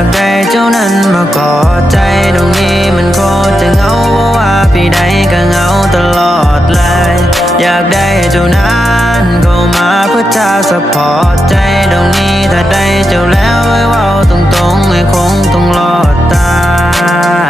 ากได้เจ้านั้นมากอดใจตรงนี้มันโคตรจะเหงาเพราะว่าพี่ใดก็เหงาตลอดเลยอยากได้เจ้านั้นเข้ามาเพื่อจะสปอร์ตใจตรงนี้ถ้าได้เจ้าแล้วไว้ว่าตรงๆไม่คงต้องรอดตา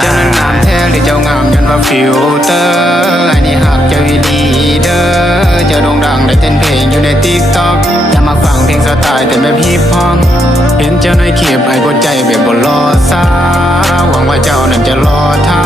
เจ้านั้นงามแท้หรือเจ้างามยันว่าฟิลเตอร์ ได้เต้นเพลงอยู่ในติ๊กต็อกอย่ามาฟังเพลงสไตล์แต่แบบฮิปฮอปเห็นเจ้าในคลิปไอ้กดใจแบบบนรอซาหวังว่าเจ้านั้นจะรอท่า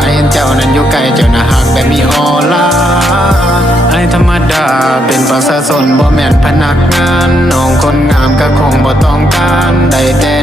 ไอ้เห็นเจ้านั้นอยู่ไกลเจ้าน่ะหักแบบมีออร่าไอ้ธรรมดาเป็นประชาชนบ่แม่นพนักงานน้องคนงามก็คงบ่ต้องการได้แต่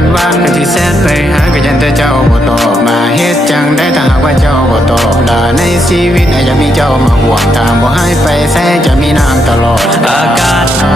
แนวันวันที่แสนไปหาก็ยันแต่เจ้าบ่ตอบมาเฮ็ดจังได้ถ้าหากว่าเจ้าบ่ตอบลาในชีวิตอาจจะมีเจ้ามาห่วงตามบ่ให้ไปแท้จะมีน้ำตลอด อากาศหนา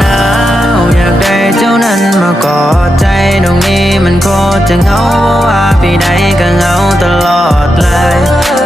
วอยากได้เจ้านั้นมากอดใจตรงนี้มันโคตรจะเหงาว่าปีใดก็เหงาตลอดเลย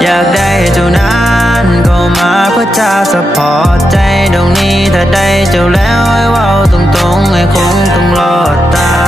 อยากได้เจ้านั้นเข้ามาเพื่อจะสปอร์ตใจตรงนี้ถ้าได้เจ้าแล้วให้เว้าตรงๆให้คงต้องรอดตา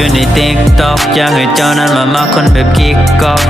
อยู่ในติ๊กต็อกอยากให้เจ้านั้นมามาคนแบบกิ๊กก๊อก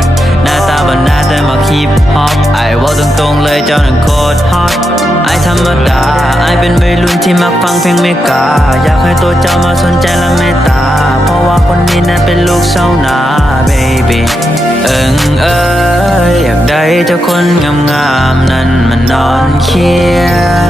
หน้าตาบันหน้าแต่มาฮิปฮอปไอ้ว่าตรงๆเลยเจ้านั้นโคตรฮอตไอธรรมดาไอเป็นวัยรุ่นที่มักฟังเพลงเมกา อยากให้ตัวเจ้ามาสนใจและเมตตา เพราะว่าคนนี้นั้นเป็นลูกเศร้าหนา baby เอิงเอ้ยอยากได้เจ้าคนงามๆนั้นมันนอนเคียง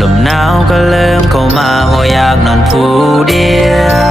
ลมหนาวก็เริ่มเข้ามาเพราะอยากนอนผู้เดียว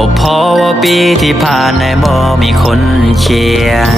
ก็เพราะว่าปีที่ผ่านในบ่มีคนเชียร์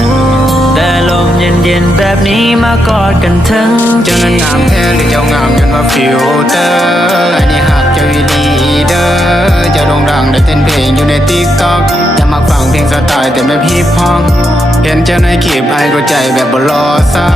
แต่ลมเย็นๆแบบนี้มากอดกันทั้งเจ้านั้นงามแท้หรือเจ้างามยันว่าฟิลเตอร์ไอ้นี่หักเจ้าอีลีเดอร์จ้าโด่งดังได้เต้นเพลงอยู่ในติ๊กต็อกอย่ามาฟังเพลงสไตล์แต่แบบฮิปฮอปเห็นเจ้าในคลิปไอ้ก็ใจแบบบรอซา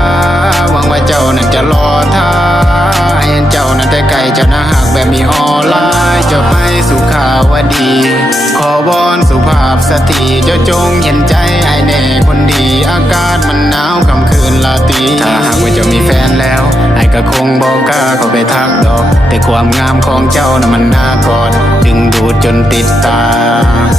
หวังว่าเจ้านั้นจะรอท่าไอ้เห็นเจ้านั้นแต่ไกลเจ้าน่าหักแบบมีออร่าเจ้าไปสุขาวดี วอนสุภาพสตรีเจ้าจงเห็นใจไอ้แน่คนดี อากาศมันหนาวค่ำคืนลาตีถ้าหากว่าเจ้ามีแฟนแล้ว ไอ้ก็คงบอกกล้าเข้าไปทักดอก แต่ความงามของเจ้าน่ะมันน่ากอด ดึงดูดจนติดตา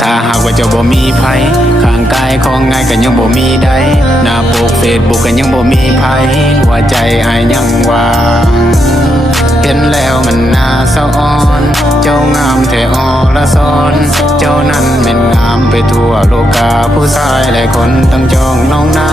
ถ้าหากว่าเจ้าบ่มีภัยข้างกายของไงก็ยังบ่มีใดหน้าปกเฟซบุ๊กก็ยังบ่มีภัยหัวใจไอ้ยังวาง เห็นแล้วมันน่าสะอ่อน เจ้างามแต่อละซอนเจ้านั้นเป็นงามไปทั่วโลกาผู้ชายหลายคนต้องจองน้องนา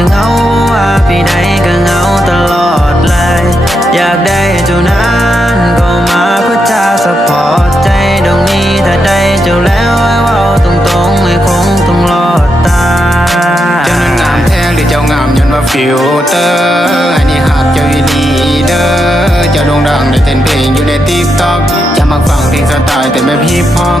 ฟิลเตอร์ไอ้นี่หากเจ้าอีลีเดอร์เจ้าโด่งดังได้เต้นเพลงอยู่ในติ๊กต็อกจะมาฟังเพลงสไตล์แต่แบบฮิปฮอป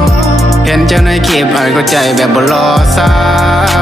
เห็นเจ้าในคลิปไอ้ก็ใจแบบบลอซา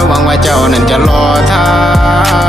หวังว่าเจ้านั้นจะรอท่า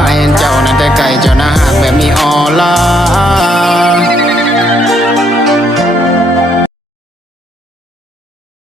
ไอ้เห็นเจ้านั้นแต่ไกลเจ้าน่าหักแบบมีออร่า